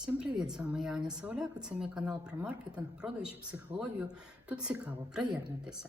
Всім привіт! З вами я Аня Сауляк. Це мій канал про маркетинг, продаж, психологію. Тут цікаво, приєднуйтеся.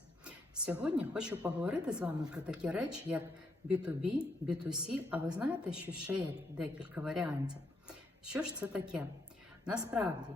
Сьогодні хочу поговорити з вами про такі речі, як B2B, B2C, а ви знаєте, що ще є декілька варіантів. Що ж це таке? Насправді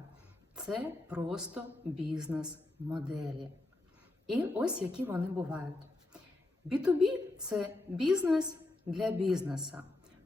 це просто бізнес-моделі. І ось які вони бувають. B2B це бізнес для бізнеса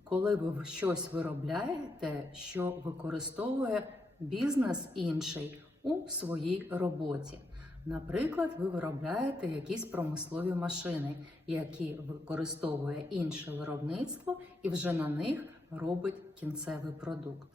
коли ви щось виробляєте, що використовує бізнес інший у своїй роботі. Наприклад, ви виробляєте якісь промислові машини, які використовує інше виробництво, і вже на них робить кінцевий продукт.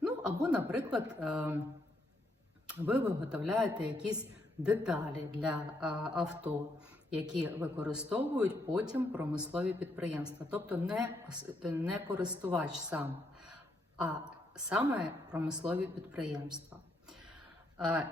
Ну або, наприклад, е, ви виготовляєте якісь деталі для авто які використовують потім промислові підприємства, тобто не, не користувач сам, а саме промислові підприємства.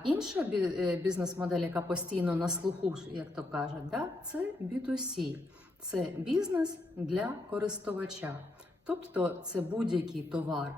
Інша е, бізнес-модель, яка постійно на слуху, як то кажуть, да, це B2C. Це бізнес для користувача. Тобто це будь-який товар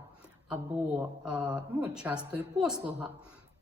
або ну, часто і послуга,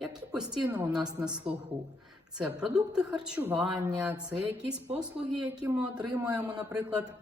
які постійно у нас на слуху. Це продукти харчування, це якісь послуги, які ми отримуємо, наприклад,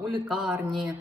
у лікарні.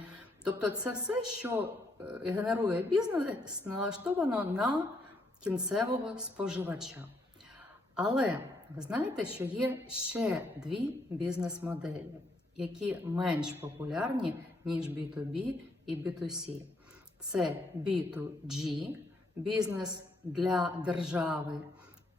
Тобто, це все, що е, генерує бізнес, налаштовано на кінцевого споживача. Але ви знаєте, що є ще дві бізнес-моделі, які менш популярні, ніж B2B і B2C. Це B2G бізнес для держави.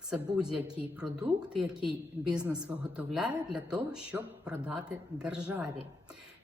Це будь-який продукт, який бізнес виготовляє для того, щоб продати державі.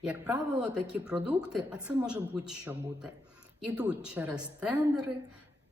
Як правило, такі продукти, а це може будь-що бути, ідуть через тендери,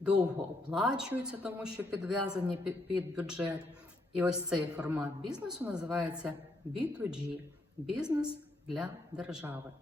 довго оплачуються, тому що підв'язані під бюджет. І ось цей формат бізнесу називається B2G бізнес для держави.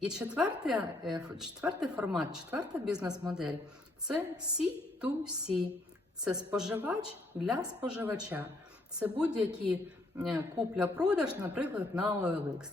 І четвертий, е, четвертий формат, четверта бізнес-модель це C2C це споживач для споживача. Це будь-які е, купля-продаж, наприклад, на OLX.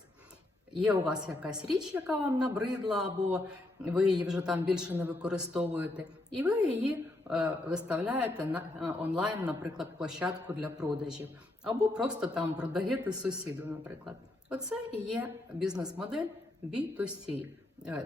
Є у вас якась річ, яка вам набридла, або ви її вже там більше не використовуєте, і ви її е, виставляєте на е, онлайн, наприклад, площадку для продажів, або просто там продаєте сусіду, наприклад. Оце і є бізнес-модель B2C,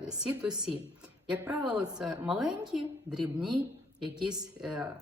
C2C. Як правило, це маленькі, дрібні якісь е,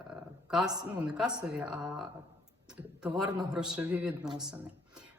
кас, ну не касові, а товарно-грошові відносини.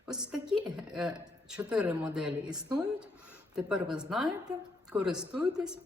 Ось такі е, чотири моделі існують. Тепер ви знаєте, користуйтесь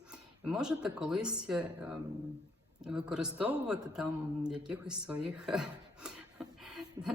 і можете колись е, ем, використовувати там якихось своїх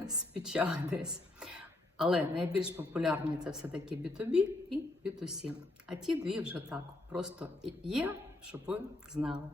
спічах десь. Але найбільш популярні це все-таки B2B і B2C. А ті дві вже так просто є, щоб ви знали.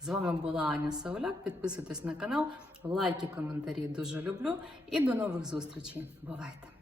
З вами була Аня Сауляк. Підписуйтесь на канал, лайки, коментарі дуже люблю. І до нових зустрічей. Бувайте!